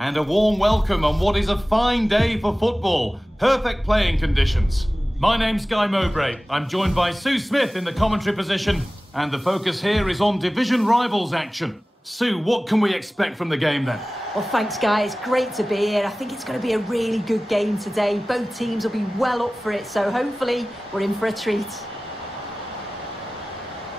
And a warm welcome on what is a fine day for football. Perfect playing conditions. My name's Guy Mowbray. I'm joined by Sue Smith in the commentary position. And the focus here is on division rivals action. Sue, what can we expect from the game then? Well, thanks, Guy. It's great to be here. I think it's going to be a really good game today. Both teams will be well up for it, so hopefully we're in for a treat.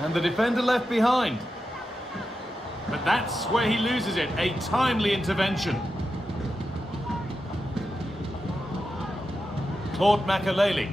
And the defender left behind. But that's where he loses it. A timely intervention. Claude Makélélé.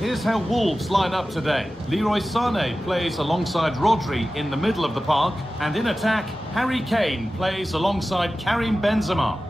Here's how Wolves line up today. Leroy Sané plays alongside Rodri in the middle of the park. And in attack, Harry Kane plays alongside Karim Benzema.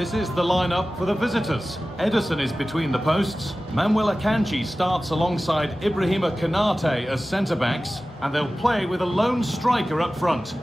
This is the lineup for the visitors. Ederson is between the posts. Manuel Akanji starts alongside Ibrahima Konate as centre-backs. And they'll play with a lone striker up front.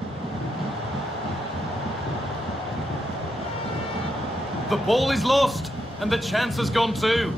The ball is lost, and the chance has gone too.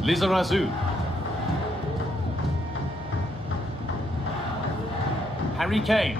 Lizarazu. Harry Kane.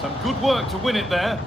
Some good work to win it there.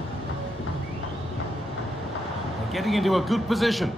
They're getting into a good position.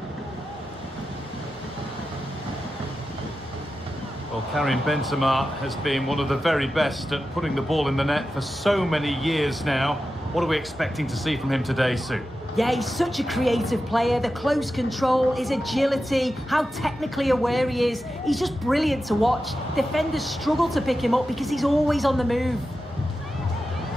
Well, Karim Benzema has been one of the very best at putting the ball in the net for so many years now. What are we expecting to see from him today, Sue? Yeah, he's such a creative player. The close control, his agility, how technically aware he is. He's just brilliant to watch. Defenders struggle to pick him up because he's always on the move.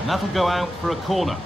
And that'll go out for a corner.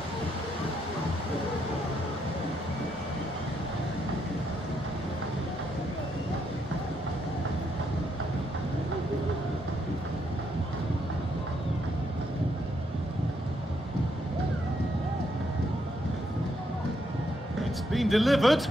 Been delivered,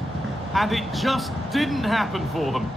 and it just didn't happen for them.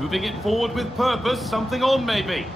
Moving it forward with purpose, something on maybe.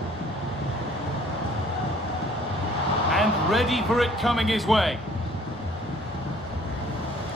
And ready for it coming his way.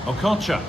Okocha.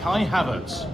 Kai Havertz.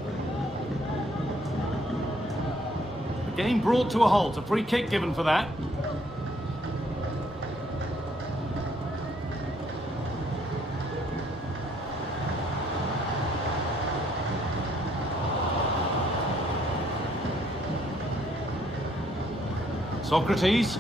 The game brought to a halt, a free kick given for that. Socrates.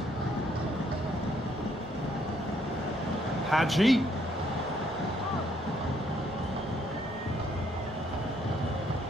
Hadji.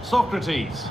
Socrates.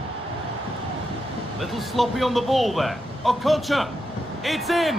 Little sloppy on the ball there. Okocha. It's in.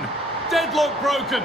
Deadlock broken.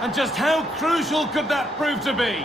And just how crucial could that prove to be?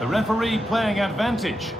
The referee playing advantage.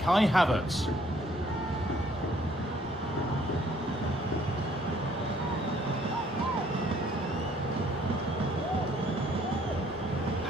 Kai Havertz.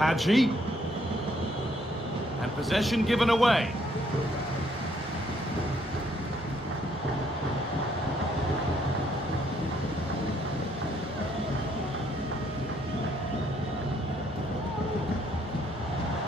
Hadji. And possession given away.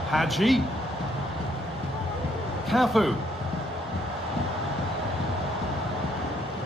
Hadji. Cafu.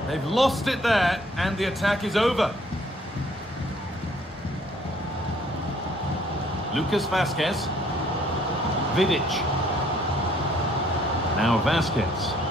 They've lost it there, and the attack is over. Lucas Vasquez. Vidic. Now Vasquez.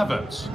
Havertz.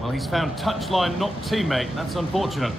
Well, he's found touchline, not teammate. That's unfortunate.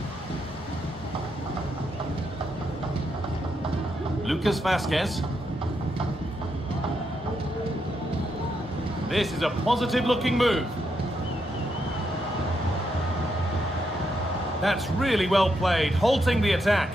Lucas Vasquez. This is a positive-looking move. That's really well played, halting the attack.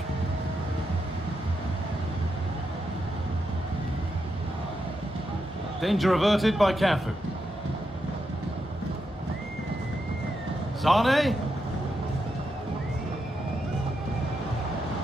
Danger averted by Cafu. Sane.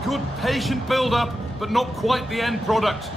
Good patient build-up, but not quite the end product.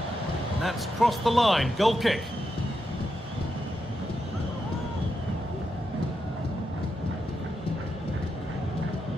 That's crossed the line. Goal kick.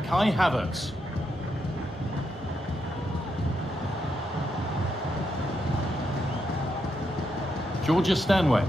Kai Havertz. Georgia Stanway.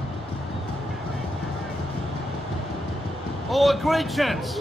Oh, a great chance.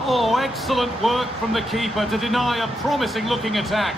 Oh, excellent work from the keeper to deny a promising looking attack.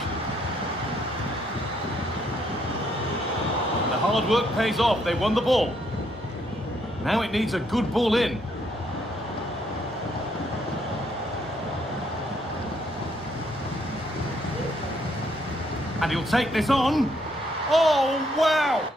The hard work pays off. They won the ball. Now it needs a good ball in. And he'll take this on. Oh, wow!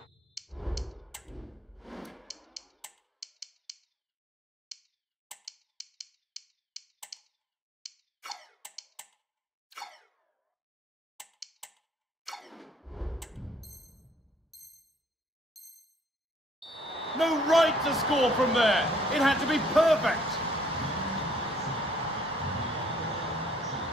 No right to score from there. It had to be perfect.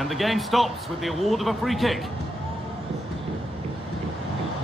And the game stops with the award of a free kick.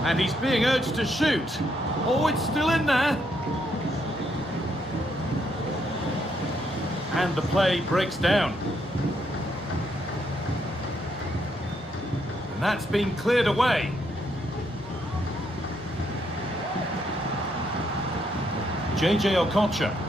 And he's being urged to shoot. Oh, it's still in there. And the play breaks down. And that's been cleared away. JJ Okocha.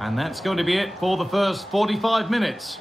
And that's going to be it for the first 45 minutes.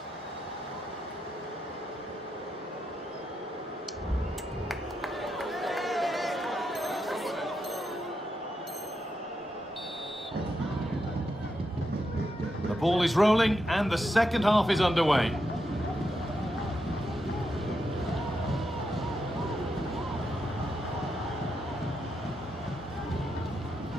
The ball is rolling and the second half is underway.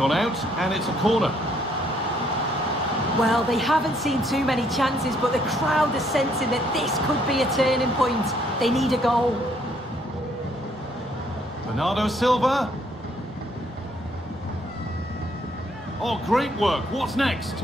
Gone out and it's a corner. Well, they haven't seen too many chances, but the crowd are sensing that this could be a turning point. They need a goal. Bernardo Silva. Oh, great work. What's next?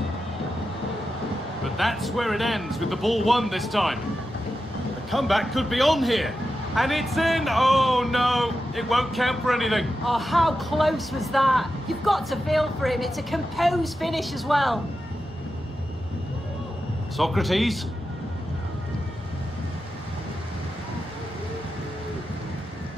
But that's where it ends with the ball won this time. The comeback could be on here. And it's in. Oh, no. It won't count for anything. Oh, how close was that? You've got to feel for him. It's a composed finish as well. Socrates.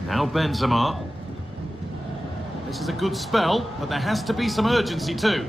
Now Benzema. This is a good spell, but there has to be some urgency too.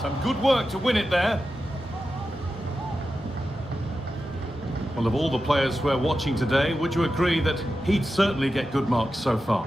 Some good work to win it there. Well, of all the players we're watching today, would you agree that he'd certainly get good marks so far?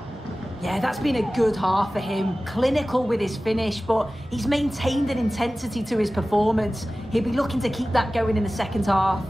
Yeah, that's been a good half for him. Clinical with his finish, but he's maintained an intensity to his performance. He'll be looking to keep that going in the second half.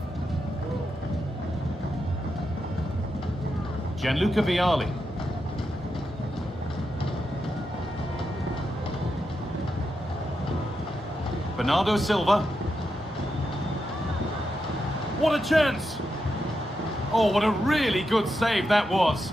Gianluca Vialli. Bernardo Silva. What a chance! Oh, what a really good save that was.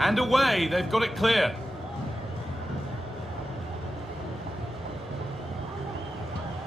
And away, they've got it clear.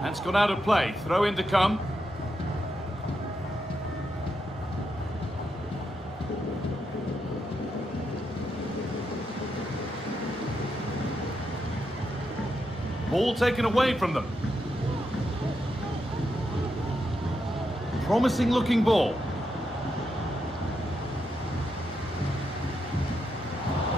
That's gone out of play. Throw in to come. Ball taken away from them. Promising looking ball.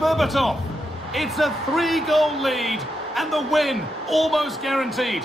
Berbatov. It's a three-goal lead and the win almost guaranteed.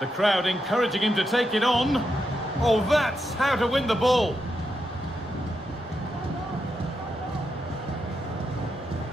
The crowd encouraging him to take it on. Oh, that's how to win the ball.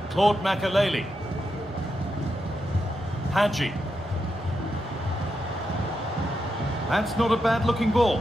Claude Makélélé. Hadji. That's not a bad looking ball.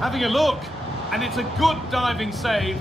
Having a look, and it's a good diving save.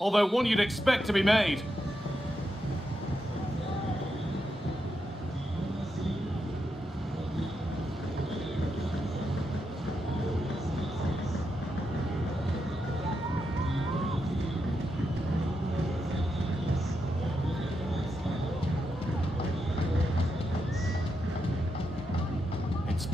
Although one you'd expect to be made.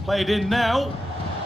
Played in now.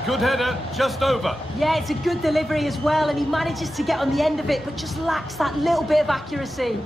Good header, just over. Yeah, it's a good delivery as well, and he manages to get on the end of it, but just lacks that little bit of accuracy.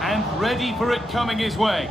And ready for it coming his way.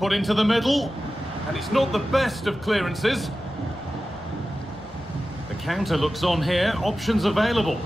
Put into the middle, and it's not the best of clearances. The counter looks on here, options available.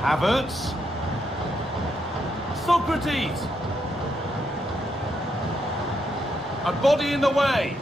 Havertz. Socrates. A body in the way.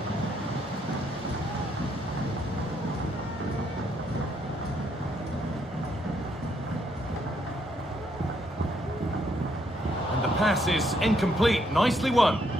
And the pass is incomplete. Nicely won.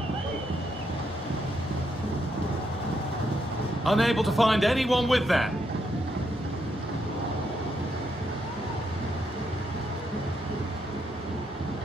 Unable to find anyone with that.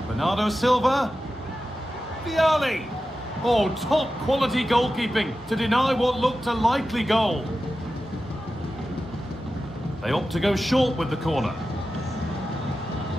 Bernardo Silva. Vialli. Oh, top quality goalkeeping to deny what looked a likely goal. They opt to go short with the corner.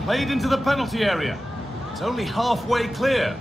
Played into the penalty area. It's only halfway clear.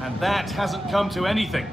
And that hasn't come to anything.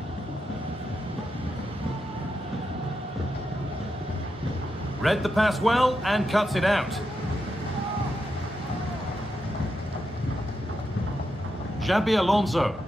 Read the pass well and cuts it out. Xabi Alonso.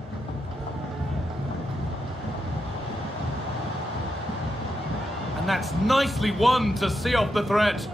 And that's nicely won to see off the threat.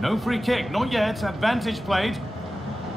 No free kick, not yet. Advantage played.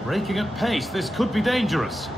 Breaking at pace, this could be dangerous.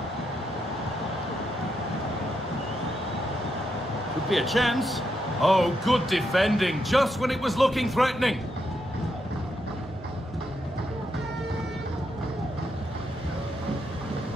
Could be a chance. Oh, good defending, just when it was looking threatening.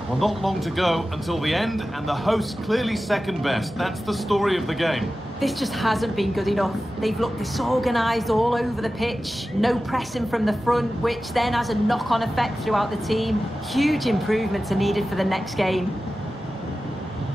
Well, not long to go until the end, and the hosts clearly second best. That's the story of the game. This just hasn't been good enough. They've looked disorganised all over the pitch, no pressing from the front, which then has a knock-on effect throughout the team. Huge improvements are needed for the next game.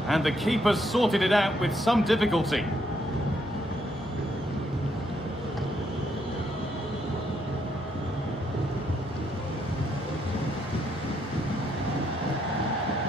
And the keepers sorted it out with some difficulty.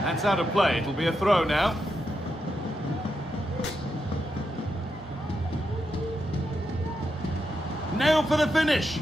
That's out of play. It'll be a throw. Now for the finish.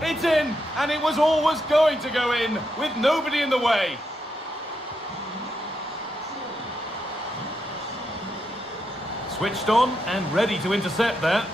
It's in, and it was always going to go in, with nobody in the way. Switched on and ready to intercept there.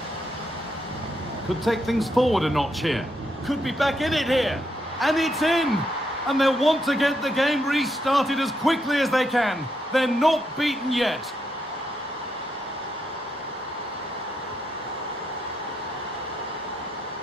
Could take things forward a notch here. Could be back in it here. And it's in! And they'll want to get the game restarted as quickly as they can. They're not beaten yet.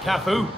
Cafu.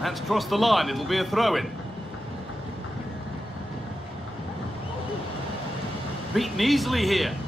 That's crossed the line. It'll be a throw-in. Beaten easily here.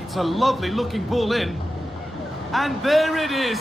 It's a lovely looking ball in. And there it is.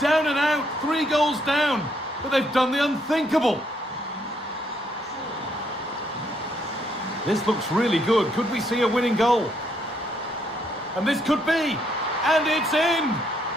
Down and out, three goals down. But they've done the unthinkable. This looks really good. Could we see a winning goal? And this could be. And it's in.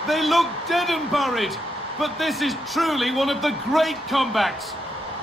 They look dead and buried. But this is truly one of the great comebacks.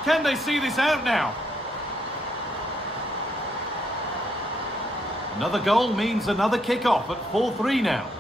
Can they see this out now? Another goal means another kick-off at 4-3 now.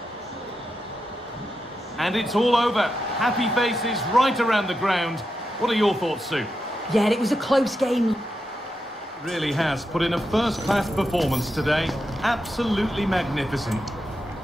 And it's all over. Happy faces right around the ground. What are your thoughts, Sue? Yeah, it was a close game. Really has put in a first-class performance today. Absolutely magnificent.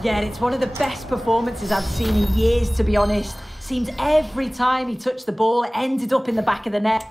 Yeah, it's one of the best performances I've seen in years, to be honest. Seems every time he touched the ball, it ended up in the back of the net.